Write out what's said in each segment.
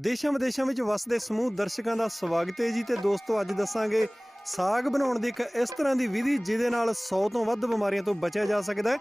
ਦੇਸ਼ਾਂ ਵਿਦੇਸ਼ਾਂ ਵਿੱਚ ਵਸਦੇ ਸਮੂਹ ਦਰਸ਼ਕਾਂ ਦਾ ਸਵਾਗਤ ਹੈ ਜੀ ਤੇ ਦੋਸਤੋ, ਅੱਜ ਦੱਸਾਂਗੇ ਸਾਗ ਬਣਾਉਣ ਦੀ ਇੱਕ ਇਸ ਤਰ੍ਹਾਂ ਦੀ ਵਿਧੀ ਜਿਹਦੇ ਨਾਲ 100 ਤੋਂ ਵੱਧ ਬਿਮਾਰੀਆਂ ਤੋਂ ਬਚਿਆ ਜਾ ਸਕਦਾ ਹੈ।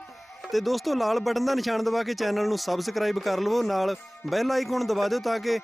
ਤੇ ਦੋਸਤੋ, ਲਾਲ ਬਟਨ ਦਾ ਨਿਸ਼ਾਨ ਦਬਾ ਕੇ ਚੈਨਲ ਨੂੰ ਸਬਸਕ੍ਰਾਈਬ ਕਰ ਲਵੋ, ਨਾਲ ਬੈਲ ਆਈਕਨ ਦਬਾ ਦਿਓ ਤਾਂ ਕਿ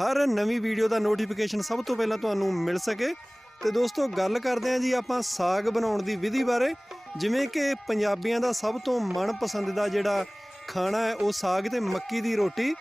ਹਰ ਨਵੀਂ ਵੀਡੀਓ ਦਾ ਨੋਟੀਫਿਕੇਸ਼ਨ ਸਭ ਤੋਂ ਪਹਿਲਾਂ ਤੁਹਾਨੂੰ ਮਿਲ ਸਕੇ। ਤੇ ਦੋਸਤੋ, ਗੱਲ ਕਰਦੇ ਹਾਂ ਜੀ ਆਪਾਂ ਸਾਗ ਬਣਾਉਣ ਦੀ ਵਿਧੀ ਬਾਰੇ। ਜਿਵੇਂ ਕਿ ਪੰਜਾਬੀਆਂ ਦਾ ਸਭ ਤੋਂ ਮਨਪਸੰਦ ਦਾ ਜਿਹੜਾ ਖਾਣਾ ਹੈ, ਉਹ ਸਾਗ ਤੇ ਮੱਕੀ ਦੀ ਰੋਟੀ।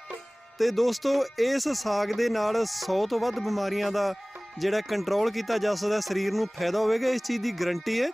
ਤੇ ਦੋਸਤੋ, ਇਸ ਸਾਗ ਦੇ ਨਾਲ 100 ਤੋਂ ਵੱਧ ਬਿਮਾਰੀਆਂ ਦਾ ਜਿਹੜਾ ਕੰਟਰੋਲ ਕੀਤਾ ਜਾ ਸਕਦਾ, ਸਰੀਰ ਨੂੰ ਫਾਇਦਾ ਹੋਵੇਗਾ, ਇਸ ਚੀਜ਼ ਦੀ ਗਾਰੰਟੀ ਹੈ।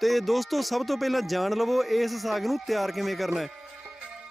ਤੇ ਦੋਸਤੋ, ਸਭ ਤੋਂ ਪਹਿਲਾਂ ਜਾਣ ਲਵੋ ਇਸ ਸਾਗ ਨੂੰ ਤਿਆਰ ਕਿਵੇਂ ਕਰਨਾ ਹੈ।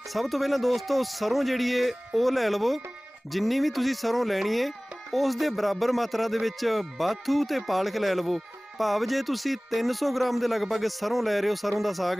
ਸਭ ਤੋਂ ਪਹਿਲਾਂ ਦੋਸਤੋ, ਸਰੋਂ ਜਿਹੜੀ ਏ, ਉਹ ਲੈ ਲਵੋ। ਜਿੰਨੀ ਵੀ ਤੁਸੀਂ ਸਰੋਂ ਲੈਣੀ ਏ, ਉਸ ਦੇ ਬਰਾਬਰ ਮਾਤਰਾ ਦੇ ਵਿੱਚ ਬਾਥੂ ਤੇ ਪਾਲਕ ਲੈ ਲਵੋ। ਭਾਵ ਜੇ ਤੁਸੀਂ 300 ਗ੍ਰਾਮ ਦੇ ਲਗਭਗ ਸਰੋਂ ਲੈ ਰਹੇ ਹੋ, ਸਰੋਂ ਦਾ ਸਾਗ,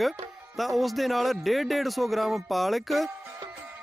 ਤਾਂ ਉਸ ਦੇ ਨਾਲ 1.5 150 ਗ੍ਰਾਮ ਪਾਲਕ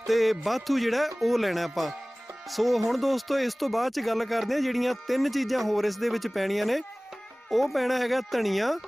ਤੇ ਬਾਥੂ ਜਿਹੜਾ ਉਹ ਲੈਣਾ ਆਪਾਂ। ਸੋ ਹੁਣ ਦੋਸਤੋ, ਇਸ ਤੋਂ ਬਾਅਦ ਚ ਗੱਲ ਕਰਦੇ ਆ ਜਿਹੜੀਆਂ ਤਿੰਨ ਚੀਜ਼ਾਂ ਹੋਰ ਇਸ ਦੇ ਵਿੱਚ ਪੈਣੀਆਂ ਨੇ। ਉਹ ਪੈਣਾ ਹੈਗਾ ਧਨੀਆ,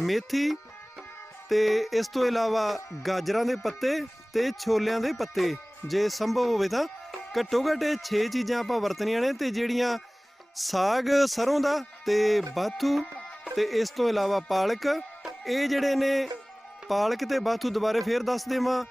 ਮੇਥੀ ਤੇ ਇਸ ਤੋਂ ਇਲਾਵਾ ਗਾਜਰਾਂ ਦੇ ਪੱਤੇ ਤੇ ਛੋਲਿਆਂ ਦੇ ਪੱਤੇ। ਜੇ ਸੰਭਵ ਹੋਵੇ ਤਾਂ ਘੱਟੋ ਘੱਟ ਇਹ 6 ਚੀਜ਼ਾਂ ਆਪਾਂ ਵਰਤਣੀਆਂ ਨੇ ਤੇ ਜਿਹੜੀਆਂ ਸਾਗ ਸਰੋਂ ਦਾ ਤੇ ਬਾਥੂ ਤੇ ਇਸ ਤੋਂ ਇਲਾਵਾ ਪਾਲਕ। ਇਹ ਜਿਹੜੇ ਨੇ ਪਾਲਕ ਤੇ ਬਾਥੂ ਦੁਬਾਰੇ ਫੇਰ ਦੱਸ ਦੇਵਾਂ।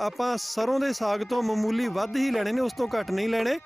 ਆਪਾਂ ਸਰੋਂ ਦੇ ਸਾਗ ਤੋਂ ਮਾਮੂਲੀ ਵੱਧ ਹੀ ਲੈਣੇ ਨੇ, ਉਸ ਤੋਂ ਘੱਟ ਨਹੀਂ ਲੈਣੇ।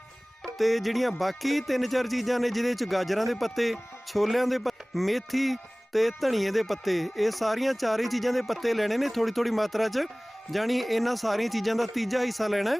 ਤੇ ਜਿਹੜੀਆਂ ਬਾਕੀ ਤਿੰਨ ਚਾਰ ਚੀਜ਼ਾਂ ਨੇ, ਜਿਹਦੇ ਵਿੱਚ ਗਾਜਰਾਂ ਦੇ ਪੱਤੇ, ਛੋਲਿਆਂ ਦੇ ਪ- ਮੇਥੀ ਤੇ ਧਨੀਏ ਦੇ ਪੱਤੇ, ਇਹ ਸਾਰੀਆਂ ਚਾਰੇ ਚੀਜ਼ਾਂ ਦੇ ਪੱਤੇ ਲੈਣੇ ਨੇ ਥੋੜੀ ਥੋੜੀ ਮਾਤਰਾ 'ਚ, ਜਾਣੀ ਇਹਨਾਂ ਸਾਰੀਆਂ ਚੀਜ਼ਾਂ ਦਾ ਤੀਜਾ ਹਿੱਸਾ ਲੈਣਾ ਹੈ।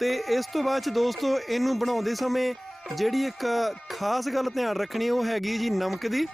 ਤੇ ਇਸ ਤੋਂ ਬਾਅਦ 'ਚ ਦੋਸਤੋ, ਇਹਨੂੰ ਬਣਾਉਂਦੇ ਸਮੇਂ ਜਿਹੜੀ ਇੱਕ ਖਾਸ ਗੱਲ ਧਿਆਨ ਰੱਖਣੀ ਉਹ ਹੈਗੀ ਜੀ ਨਮਕ ਦੀ।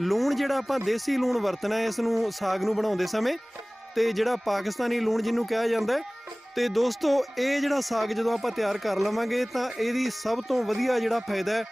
ਲੂਣ ਜਿਹੜਾ ਆਪਾਂ ਦੇਸੀ ਲੂਣ ਵਰਤਣਾ ਇਸ ਨੂੰ ਸਾਗ ਨੂੰ ਬਣਾਉਂਦੇ ਸਮੇਂ। ਤੇ ਜਿਹੜਾ ਪਾਕਿਸਤਾਨੀ ਲੂਣ ਜਿਹਨੂੰ ਕਿਹਾ ਜਾਂਦਾ ਹੈ। ਤੇ ਦੋਸਤੋ, ਇਹ ਜਿਹੜਾ ਸਾਗ ਜਦੋਂ ਆਪਾਂ ਤਿਆਰ ਕਰ ਲਵਾਂਗੇ, ਤਾਂ ਇਹਦੀ ਸਭ ਤੋਂ ਵਧੀਆ ਜਿਹੜਾ ਫਾਇਦਾ ਹੈ,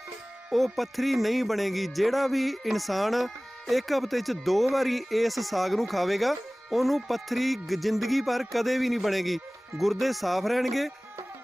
ਉਹ ਪੱਥਰੀ ਨਹੀਂ ਬਣੇਗੀ। ਜਿਹੜਾ ਵੀ ਇਨਸਾਨ ਇੱਕ ਹਫ਼ਤੇ 'ਚ ਦੋ ਵਾਰੀ ਇਸ ਸਾਗ ਨੂੰ ਖਾਵੇਗਾ, ਉਹਨੂੰ ਪੱਥਰੀ ਜ਼ਿੰਦਗੀ ਭਰ ਕਦੇ ਵੀ ਨਹੀਂ ਬਣੇਗੀ। ਗੁਰਦੇ ਸਾਫ਼ ਰਹਿਣਗੇ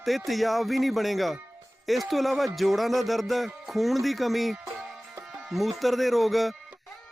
ਤੇ ਤੇਜ਼ਾਬ ਵੀ ਨਹੀਂ ਬਣੇਗਾ। ਇਸ ਤੋਂ ਇਲਾਵਾ ਜੋੜਾਂ ਦਾ ਦਰਦ ਖੂਨ ਦੀ ਕਮੀ, ਮੂਤਰ ਦੇ ਰੋਗ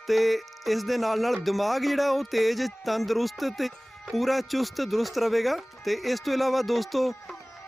ਤੇ ਇਸ ਦੇ ਨਾਲ ਨਾਲ ਦਿਮਾਗ ਜਿਹੜਾ ਉਹ ਤੇਜ਼, ਤੰਦਰੁਸਤ ਤੇ ਪੂਰਾ ਚੁਸਤ, ਦਰੁਸਤ ਰਹੇਗਾ। ਤੇ ਇਸ ਤੋਂ ਇਲਾਵਾ ਦੋਸਤੋ,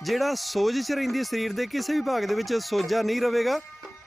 ਜਿਹੜਾ ਸੋਜਸ਼ ਰਹਿੰਦੀ ਸਰੀਰ ਦੇ ਕਿਸੇ ਵੀ ਭਾਗ ਦੇ ਵਿੱਚ ਸੋਜਾ ਨਹੀਂ ਰਹੇਗਾ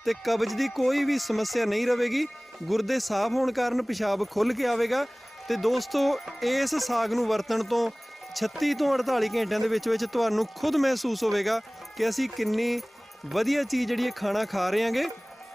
ਤੇ ਕਬਜ਼ ਦੀ ਕੋਈ ਵੀ ਸਮੱਸਿਆ ਨਹੀਂ ਰਹੇਗੀ। ਗੁਰਦੇ ਸਾਫ਼ ਹੋਣ ਕਾਰਨ ਪਿਸ਼ਾਬ ਖੁੱਲ ਕੇ ਆਵੇਗਾ। ਤੇ ਦੋਸਤੋ, ਇਸ ਸਾਗ ਨੂੰ ਵਰਤਣ ਤੋਂ 36 ਤੋਂ 48 ਘੰਟਿਆਂ ਦੇ ਵਿੱਚ ਵਿੱਚ ਤੁਹਾਨੂੰ ਖੁਦ ਮਹਿਸੂਸ ਹੋਵੇਗਾ ਕਿ ਅਸੀਂ ਕਿੰਨੀ ਵਧੀਆ ਚੀਜ਼ ਜਿਹੜੀ ਇਹ ਖਾਣਾ ਖਾ ਰਹੇ ਹਾਂਗੇ।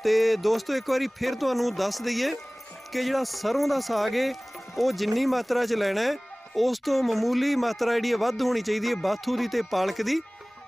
ਤੇ ਦੋਸਤੋ, ਇੱਕ ਵਾਰੀ ਫਿਰ ਤੁਹਾਨੂੰ ਦੱਸ ਦਈਏ ਕਿ ਜਿਹੜਾ ਸਰੋਂ ਦਾ ਸਾਗ ਹੈ ਉਹ ਜਿੰਨੀ ਮਾਤਰਾ 'ਚ ਲੈਣਾ ਹੈ ਉਸ ਤੋਂ ਮਾਮੂਲੀ ਮਾਤਰਾ ਜਿਹੜੀ ਹੈ ਵੱਧ ਹੋਣੀ ਚਾਹੀਦੀ ਹੈ ਬਾਥੂ ਦੀ ਤੇ ਪਾਲਕ ਦੀ।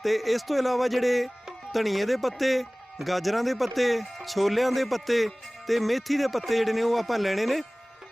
ਤੇ ਇਸ ਤੋਂ ਇਲਾਵਾ ਜਿਹੜੇ ਧਨੀਏ ਦੇ ਪੱਤੇ, ਗਾਜਰਾਂ ਦੇ ਪੱਤੇ, ਛੋਲਿਆਂ ਦੇ ਪੱਤੇ ਤੇ ਮੇਥੀ ਦੇ ਪੱਤੇ ਜਿਹੜੇ ਨੇ, ਉਹ ਆਪਾਂ ਲੈਣੇ ਨੇ।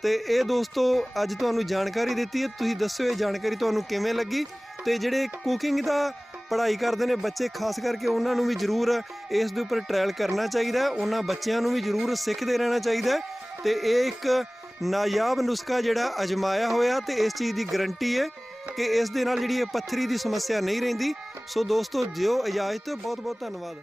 ਤੇ ਇਹ ਦੋਸਤੋ, ਅੱਜ ਤੁਹਾਨੂੰ ਜਾਣਕਾਰੀ ਦਿੱਤੀ ਹੈ ਤੁਸੀਂ ਦੱਸਿਓ ਇਹ ਜਾਣਕਾਰੀ ਤੁਹਾਨੂੰ ਕਿਵੇਂ ਲੱਗੀ? ਤੇ ਜਿਹੜੇ ਕੁਕਿੰਗ ਦਾ ਪੜ੍ਹਾਈ ਕਰਦੇ ਨੇ ਬੱਚੇ, ਖਾਸ ਕਰਕੇ ਉਹਨਾਂ ਨੂੰ ਵੀ ਜ਼ਰੂਰ ਇਸ ਦੇ ਉੱਪਰ ਟ੍ਰਾਇਲ ਕਰਨਾ ਚਾਹੀਦਾ ਉਹਨਾਂ ਬੱਚਿਆਂ ਨੂੰ ਵੀ ਜ਼ਰੂਰ ਸਿੱਖਦੇ ਰਹਿਣਾ ਚਾਹੀਦਾ ਤੇ ਇਹ ਇੱਕ ਨਾਯਾਬ ਨੁਸਖਾ ਜਿਹੜਾ ਅਜਮਾਇਆ ਹੋਇਆ ਤੇ ਇਸ ਚੀਜ਼ ਦੀ ਗਾਰੰਟੀ ਹੈ ਕਿ ਇਸ ਦੇ ਨਾਲ ਜਿਹੜੀ ਇਹ ਪੱਥਰੀ ਦੀ ਸਮੱਸਿਆ ਨਹੀਂ ਰਹਿੰਦੀ। ਸੋ ਦੋਸਤੋ ਜਿਓ ਇਜਾਜ਼ਤ। ਬਹੁਤ ਬਹੁਤ ਧੰਨਵਾਦ।